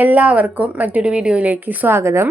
എല്ലാവർക്കും മറ്റൊരു വീഡിയോയിലേക്ക് സ്വാഗതം.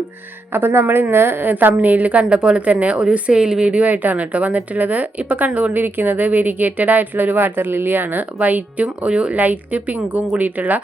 അപ്പം നമ്മൾ ഇന്ന് തമിഴിൽ കണ്ട പോലെ തന്നെ ഒരു സെയിൽ വീഡിയോ ആയിട്ടാണ് കേട്ടോ വന്നിട്ടുള്ളത്. ഇപ്പം കണ്ടുകൊണ്ടിരിക്കുന്നത് വെരിഗേറ്റഡ് ആയിട്ടുള്ള ഒരു വാട്ടർ ലില്ലിയാണ് വൈറ്റും ഒരു ലൈറ്റ് പിങ്കും കൂടിയിട്ടുള്ള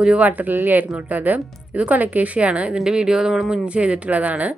ഒരു വാട്ടർ ലില്ലി ആയിരുന്നു കേട്ടോ അത്. ഇത് കൊലക്കേശിയാണ്. ഇതിന്റെ വീഡിയോ നമ്മൾ മുൻ ചെയ്തിട്ടുള്ളതാണ്.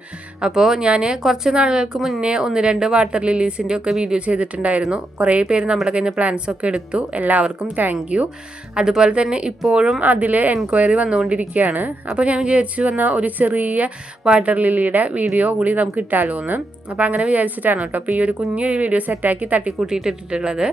അപ്പോൾ ഞാൻ കുറച്ച് നാളുകൾക്ക് മുന്നേ ഒന്ന് രണ്ട് വാട്ടർ ലില്ലീസിന്റെ ഒക്കെ വീഡിയോ ചെയ്തിട്ടുണ്ടായിരുന്നു. കുറേ പേര് നമ്മുടെ കയ്യിൽ നിന്ന് പ്ലാൻസ് ഒക്കെ എടുത്തു. എല്ലാവർക്കും താങ്ക് അതുപോലെ തന്നെ ഇപ്പോഴും അതിൽ എൻക്വയറി വന്നുകൊണ്ടിരിക്കുകയാണ്. അപ്പോൾ ഞാൻ വിചാരിച്ചു വന്ന ഒരു ചെറിയ വാട്ടർ ലില്ലിയുടെ വീഡിയോ കൂടി നമുക്ക് ഇട്ടാലോ എന്ന് അപ്പോൾ അങ്ങനെ വിചാരിച്ചിട്ടാണ് കേട്ടോ. അപ്പോൾ ഈ ഒരു കുഞ്ഞൊരു വീഡിയോ സെറ്റാക്കി തട്ടിക്കൂട്ടിയിട്ട് ഇട്ടിട്ടുള്ളത്.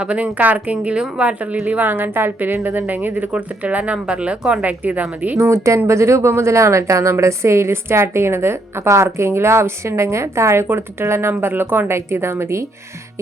അപ്പോൾ നിങ്ങൾക്ക് ആർക്കെങ്കിലും വാട്ടർ ലില്ലി വാങ്ങാൻ താല്പര്യം ഉണ്ടെന്നുണ്ടെങ്കിൽ ഇതിൽ കൊടുത്തിട്ടുള്ള നമ്പറിൽ കോൺടാക്ട് ചെയ്താൽ മതി. നൂറ്റൻപത് രൂപ മുതലാണ് കേട്ടോ നമ്മുടെ സെയിൽ സ്റ്റാർട്ട് ചെയ്യണത്. അപ്പോൾ ആർക്കെങ്കിലും ആവശ്യമുണ്ടെങ്കിൽ താഴെ കൊടുത്തിട്ടുള്ള നമ്പറിൽ കോൺടാക്ട് ചെയ്താൽ മതി.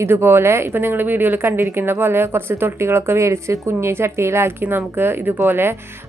ഇതുപോലെ ഇപ്പോൾ നിങ്ങൾ വീഡിയോയിൽ കണ്ടിരിക്കുന്ന പോലെ കുറച്ച് തൊട്ടികളൊക്കെ മേടിച്ച് കുഞ്ഞ് ചട്ടിയിലാക്കി നമുക്ക് ഇതുപോലെ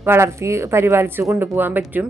വളർത്തി പരിപാലിച്ച് കൊണ്ടുപോകാൻ പറ്റും.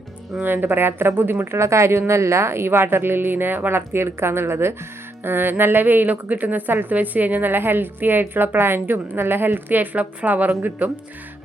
എന്താ പറയുക അത്ര ബുദ്ധിമുട്ടുള്ള കാര്യമൊന്നുമല്ല ഈ വാട്ടർ ലില്ലീനെ വളർത്തിയെടുക്കുക എന്നുള്ളത്. നല്ല വെയിലൊക്കെ കിട്ടുന്ന സ്ഥലത്ത് വെച്ച് കഴിഞ്ഞാൽ നല്ല ഹെൽത്തി ആയിട്ടുള്ള പ്ലാന്റും നല്ല ഹെൽത്തി ആയിട്ടുള്ള ഫ്ലവറും കിട്ടും.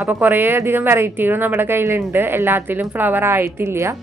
അപ്പോൾ കുറേ അധികം വെറൈറ്റികൾ നമ്മുടെ കയ്യിലുണ്ട്. എല്ലാത്തിലും ഫ്ലവർ ആയിട്ടില്ല.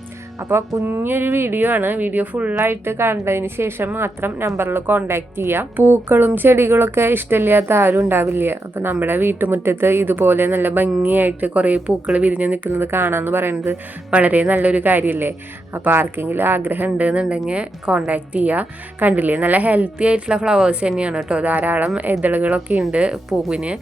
അപ്പോൾ കുഞ്ഞൊരു വീഡിയോ ആണ്. വീഡിയോ ഫുള്ളായിട്ട് കണ്ടതിന് ശേഷം മാത്രം നമ്പറിൽ കോണ്ടാക്ട് ചെയ്യാം. പൂക്കളും ചെടികളൊക്കെ ഇഷ്ടമില്ലാത്ത ആരും ഉണ്ടാവില്ല. അപ്പോൾ നമ്മുടെ വീട്ടുമുറ്റത്ത് ഇതുപോലെ നല്ല ഭംഗിയായിട്ട് കുറേ പൂക്കൾ വിരിഞ്ഞ് നിൽക്കുന്നത് കാണാമെന്ന് പറയുന്നത് വളരെ നല്ലൊരു കാര്യമല്ലേ? അപ്പോൾ ആർക്കെങ്കിലും ആഗ്രഹം ഉണ്ടെന്നുണ്ടെങ്കിൽ കോണ്ടാക്ട് ചെയ്യുക കണ്ടില്ലേ? നല്ല ഹെൽത്തി ആയിട്ടുള്ള ഫ്ലവേഴ്സ് തന്നെയാണ് കേട്ടോ. ധാരാളം ഇതളുകളൊക്കെ ഉണ്ട് പൂവിന്.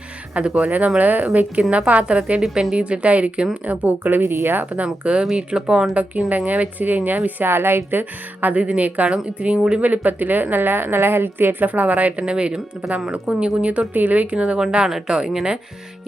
അതുപോലെ നമ്മൾ വെക്കുന്ന പാത്രത്തെ ഡിപ്പെൻഡ് ചെയ്തിട്ടായിരിക്കും പൂക്കൾ വിരിയുക. അപ്പോൾ നമുക്ക് വീട്ടിൽ പോണ്ടൊക്കെ ഉണ്ടെങ്കിൽ വെച്ച് കഴിഞ്ഞാൽ വിശാലമായിട്ട് അത് ഇതിനേക്കാളും ഇത്തിരിയും കൂടി വലിപ്പത്തിൽ നല്ല നല്ല ഹെൽത്തി ആയിട്ടുള്ള ഫ്ലവർ ആയിട്ട് തന്നെ വരും. അപ്പോൾ നമ്മൾ കുഞ്ഞു കുഞ്ഞു തൊട്ടിയിൽ വെക്കുന്നത് കൊണ്ടാണ് കേട്ടോ. ഇങ്ങനെ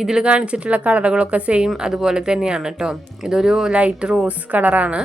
ഇതിൽ കാണിച്ചിട്ടുള്ള കളറുകളൊക്കെ സെയിം അതുപോലെ തന്നെയാണ് കേട്ടോ. ഇതൊരു ലൈറ്റ് റോസ് കളറാണ്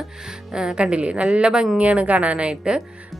കണ്ടില്ലേ? നല്ല ഭംഗിയാണ് കാണാനായിട്ട്.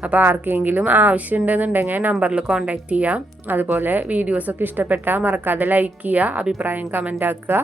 അപ്പോൾ ആർക്കെങ്കിലും ആവശ്യമുണ്ടെന്നുണ്ടെങ്കിൽ നമ്പറിൽ കോൺടാക്ട് ചെയ്യാം. അതുപോലെ വീഡിയോസൊക്കെ ഇഷ്ടപ്പെട്ടാൽ മറക്കാതെ ലൈക്ക് ചെയ്യുക അഭിപ്രായം കമന്റ് ആക്കുക.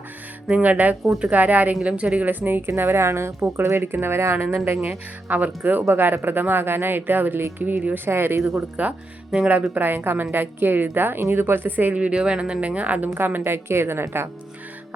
നിങ്ങളുടെ കൂട്ടുകാരാരെങ്കിലും ചെടികളെ സ്നേഹിക്കുന്നവരാണ് പൂക്കൾ മേടിക്കുന്നവരാണെന്നുണ്ടെങ്കിൽ അവർക്ക് ഉപകാരപ്രദമാകാനായിട്ട് അവരിലേക്ക് വീഡിയോ ഷെയർ ചെയ്ത് കൊടുക്കുക. നിങ്ങളുടെ അഭിപ്രായം കമന്റ് ആക്കി എഴുതുക. ഇനി ഇതുപോലത്തെ സെയിൽ വീഡിയോ വേണമെന്നുണ്ടെങ്കിൽ അതും കമന്റ് ആക്കി എഴുതണം കേട്ടോ.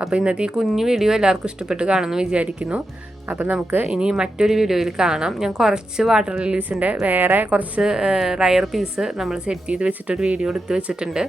അപ്പോൾ ഇന്നത്തെ ഈ കുഞ്ഞു വീഡിയോ എല്ലാവർക്കും ഇഷ്ടപ്പെട്ട് കാണുമെന്ന് വിചാരിക്കുന്നു. അപ്പോൾ നമുക്ക് ഇനി മറ്റൊരു വീഡിയോയിൽ കാണാം. ഞാൻ കുറച്ച് വാട്ടർ റിലീസിന്റെ വേറെ കുറച്ച് റയർ പീസ് നമ്മൾ സെറ്റ് ചെയ്ത് വെച്ചിട്ടൊരു വീഡിയോ എടുത്ത് വെച്ചിട്ടുണ്ട്.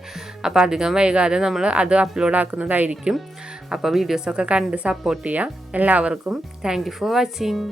അപ്പോൾ അധികം വൈകാതെ നമ്മൾ അത് അപ്ലോഡ് ആക്കുന്നതായിരിക്കും. അപ്പോൾ വീഡിയോസൊക്കെ കണ്ട് സപ്പോർട്ട് ചെയ്യാം. എല്ലാവർക്കും താങ്ക് ഫോർ വാച്ചിങ്